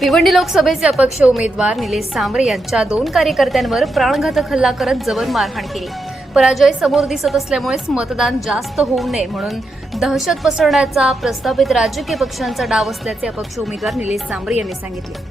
भिवंडी लोकसभेचे अपक्ष उमेदवार निलेश सांबरे यांच्या दोन कार्यकर्त्यांवर प्राणघातक हल्ला करत जबर मारहाण केली. पराजय समोर दिसत असल्यामुळेच मतदान जास्त होऊ नये म्हणून दहशत पसरवण्याचा प्रस्तावित राजकीय पक्षांचा डाव असल्याचे अपक्ष उमेदवार निलेश सांबरे यांनी सांगितले.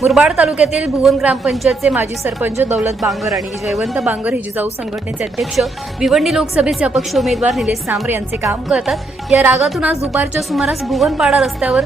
मुरबाड तालुक्यातील भुवन ग्रामपंचायतचे माजी सरपंच दौलत बांगर आणि जयवंत बांगर हिजीजाऊ संघटनेचे अध्यक्ष भिवंडी लोकसभेचे अपक्ष उमेदवार निलेश सांबरे यांचे काम करतात. या रागातून आज दुपारच्या सुमारास भुवनपाडा रस्त्यावर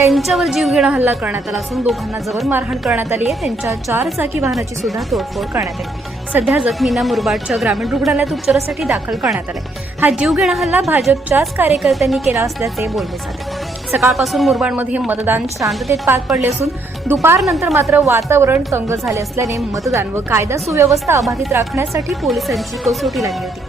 त्यांच्यावर जीवघेणा हल्ला करण्यात आला असून दोघांना जबर मारहाण करण्यात आली आहे. त्यांच्या चार चाकी वाहनाची सुद्धा तोडफोड करण्यात आली. सध्या जखमींना मुरबाडच्या ग्रामीण रुग्णालयात उपचारासाठी दाखल करण्यात आले हा जीवघेणा हल्ला भाजपच्याच कार्यकर्त्यांनी केला असल्याचे बोलले जाते. सकाळपासून मुरबाडमध्ये मतदान शांततेत पार पडले असून दुपारनंतर मात्र वातावरण तंग झाले असल्याने मतदान व कायदा सुव्यवस्था अबाधित राखण्यासाठी पोलिसांची कसोटी लागली होती.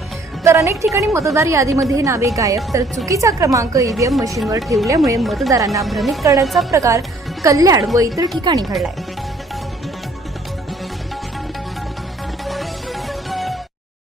तर अनेक ठिकाणी मतदार यादीमध्ये नावे गायब तर चुकीचा क्रमांक ईव्हीएम मशीनवर ठेवल्यामुळे मतदारांना भ्रमित करण्याचा प्रकार कल्याण व इतर ठिकाणी घडलाय.